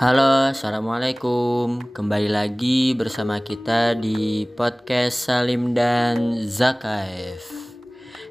Halo, assalamualaikum. Kembali lagi bersama kita di podcast Salim dan Zakaev.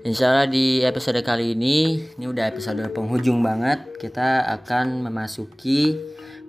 Insya Allah di episode kali ini, ini udah episode penghujung banget. Kita akan memasuki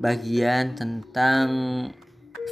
bagian tentang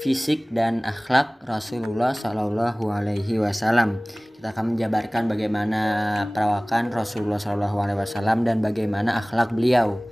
fisik dan akhlak Rasulullah Shallallahu Alaihi Wasallam. Kita akan menjabarkan bagaimana perawakan Rasulullah Shallallahu Alaihi Wasallam dan bagaimana akhlak beliau.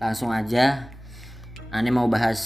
Langsung aja, Ane mau bahas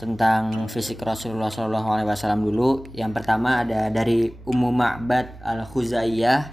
tentang fisik Rasulullah Shallallahu Alaihi Wasallam dulu. Yang pertama ada dari Ummu Ma'bad al Khuzaiyah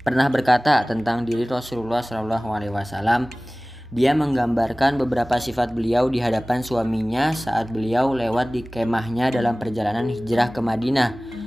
pernah berkata tentang diri Rasulullah Shallallahu Alaihi Wasallam. Dia menggambarkan beberapa sifat beliau di hadapan suaminya saat beliau lewat di kemahnya dalam perjalanan hijrah ke Madinah.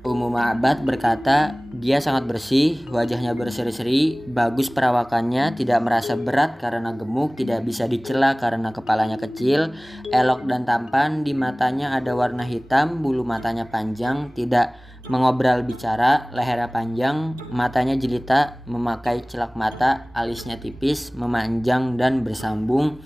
Ummu Ma'bad berkata, dia sangat bersih, wajahnya berseri-seri, bagus perawakannya, tidak merasa berat karena gemuk, tidak bisa dicela karena kepalanya kecil, elok dan tampan, di matanya ada warna hitam, bulu matanya panjang, tidak mengobral bicara, lehernya panjang, matanya jelita, memakai celak mata, alisnya tipis, memanjang dan bersambung,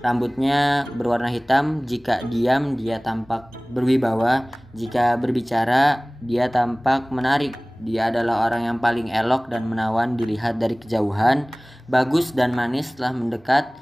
Rambutnya berwarna hitam, jika diam dia tampak berwibawa, jika berbicara dia tampak menarik. Dia adalah orang yang paling elok dan menawan dilihat dari kejauhan, bagus dan manis setelah mendekat.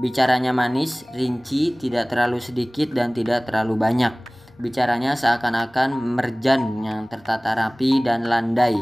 Bicaranya manis, rinci, tidak terlalu sedikit dan tidak terlalu banyak. Bicaranya seakan-akan merjan yang tertata rapi dan landai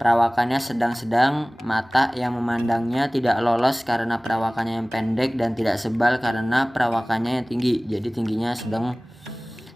Perawakannya sedang-sedang, mata yang memandangnya tidak lolos karena perawakannya yang pendek dan tidak sebal karena perawakannya yang tinggi. Jadi tingginya sedang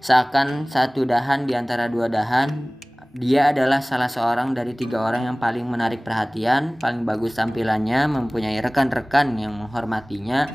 seakan satu dahan di antara dua dahan. Dia adalah salah seorang dari tiga orang yang paling menarik perhatian, paling bagus tampilannya, mempunyai rekan-rekan yang menghormatinya.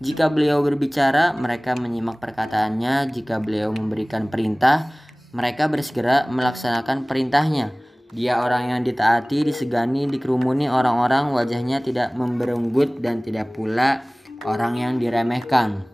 Jika beliau berbicara, mereka menyimak perkataannya. Jika beliau memberikan perintah, mereka bersegera melaksanakan perintahnya. Dia orang yang ditaati, disegani, dikerumuni orang-orang, wajahnya tidak memberenggut dan tidak pula orang yang diremehkan.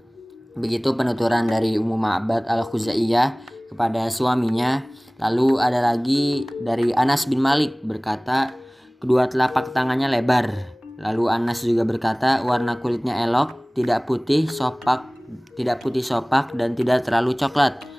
Begitu penuturan dari Ummu Ma'bad al-Khuzaiyah kepada suaminya. Lalu ada lagi dari Anas bin Malik berkata, kedua telapak tangannya lebar. Lalu Anas juga berkata, warna kulitnya elok, tidak putih, sopak, tidak putih sopak dan tidak terlalu coklat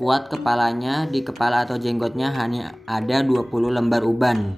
kuat kepalanya di kepala atau jenggotnya hanya ada 20 lembar uban.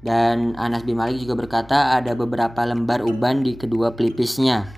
Dan Anas bin Malik juga berkata ada beberapa lembar uban di kedua pelipisnya.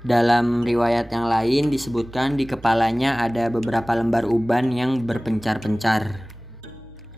Dalam riwayat yang lain disebutkan di kepalanya ada beberapa lembar uban yang berpencar-pencar.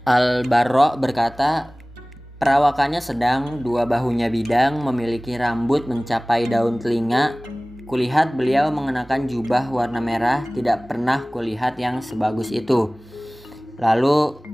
Al-Barra berkata, perawakannya sedang, dua bahunya bidang, memiliki rambut mencapai daun telinga, Kulihat beliau mengenakan jubah warna merah, tidak pernah kulihat yang sebagus itu. Lalu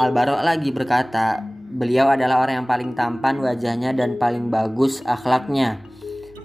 Albaro lagi berkata, beliau adalah orang yang paling tampan wajahnya dan paling bagus akhlaknya.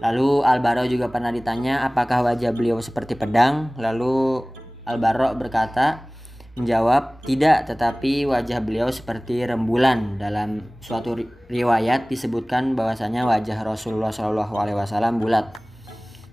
Lalu Albaro juga pernah ditanya apakah wajah beliau seperti pedang. Lalu Albaro berkata, menjawab tidak, tetapi wajah beliau seperti rembulan. Dalam suatu riwayat disebutkan bahwasanya wajah Rasulullah SAW bulat.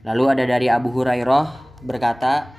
Lalu ada dari Abu Hurairah berkata,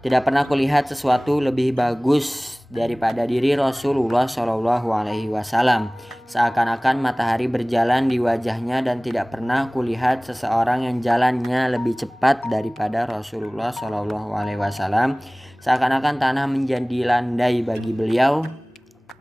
tidak pernah kulihat sesuatu lebih bagus daripada diri Rasulullah Shallallahu Alaihi Wasallam. Seakan-akan matahari berjalan di wajahnya dan tidak pernah kulihat seseorang yang jalannya lebih cepat daripada Rasulullah Shallallahu Alaihi Wasallam. Seakan-akan tanah menjadi landai bagi beliau.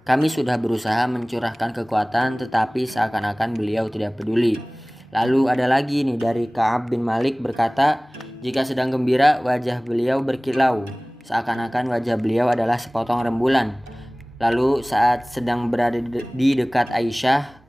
Kami sudah berusaha mencurahkan kekuatan, tetapi seakan-akan beliau tidak peduli. Lalu ada lagi nih dari Ka'ab bin Malik berkata, jika sedang gembira wajah beliau berkilau, seakan-akan wajah beliau adalah sepotong rembulan. Lalu saat sedang berada di dekat Aisyah,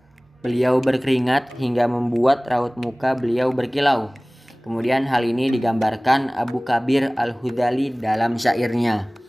beliau berkeringat hingga membuat raut muka beliau berkilau. Kemudian hal ini digambarkan Abu Kabir Al-Hudali dalam syairnya.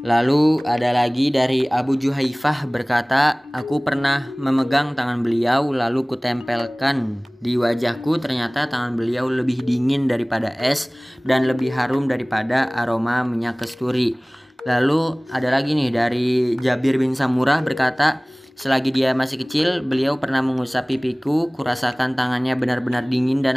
Lalu ada lagi dari Abu Juhaifah berkata, Aku pernah memegang tangan beliau lalu kutempelkan di wajahku ternyata tangan beliau lebih dingin daripada es dan lebih harum daripada aroma minyak kesturi. Lalu ada lagi nih dari Jabir bin Samurah berkata, Selagi dia masih kecil, beliau pernah mengusap pipiku, kurasakan tangannya benar-benar dingin dan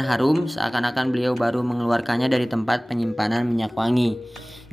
harum, seakan-akan beliau baru mengeluarkannya dari tempat penyimpanan minyak wangi.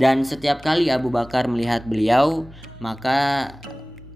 Dan setiap kali Abu Bakar melihat beliau, maka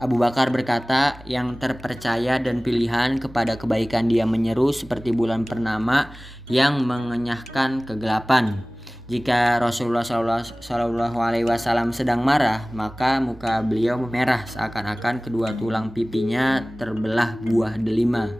Abu Bakar berkata, "Yang terpercaya dan pilihan kepada kebaikan dia menyeru seperti bulan purnama yang mengenyahkan kegelapan." Jika Rasulullah Shallallahu Alaihi Wasallam sedang marah, maka muka beliau memerah seakan-akan kedua tulang pipinya terbelah buah delima.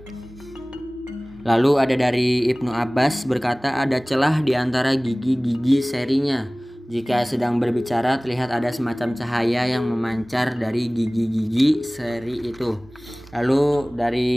Lalu ada dari Ibnu Abbas berkata ada celah di antara gigi-gigi serinya. Jika sedang berbicara terlihat ada semacam cahaya yang memancar dari gigi-gigi seri itu. Lalu dari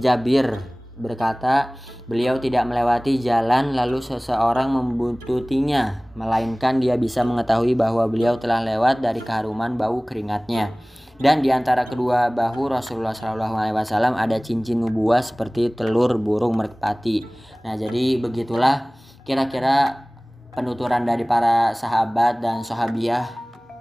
Jabir berkata, beliau tidak melewati jalan lalu seseorang membuntutinya, melainkan dia bisa mengetahui bahwa beliau telah lewat dari keharuman bau keringatnya. Dan di antara kedua bahu Rasulullah SAW ada cincin nubuah seperti telur burung merpati. Nah, jadi begitulah kira-kira penuturan dari para sahabat dan sahabiah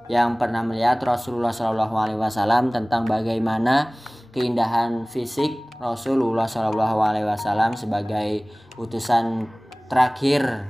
yang pernah melihat Rasulullah SAW tentang bagaimana keindahan fisik Rasulullah Shallallahu Alaihi Wasallam sebagai utusan terakhir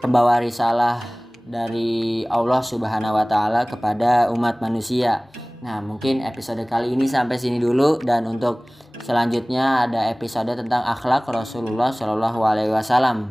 pembawa risalah dari Allah Subhanahu wa taala kepada umat manusia. Nah, mungkin episode kali ini sampai sini dulu dan untuk selanjutnya ada episode tentang akhlak Rasulullah Shallallahu alaihi wasallam.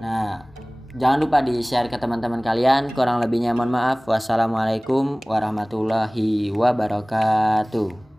Nah, jangan lupa di-share ke teman-teman kalian. Kurang lebihnya mohon maaf. Wassalamualaikum warahmatullahi wabarakatuh.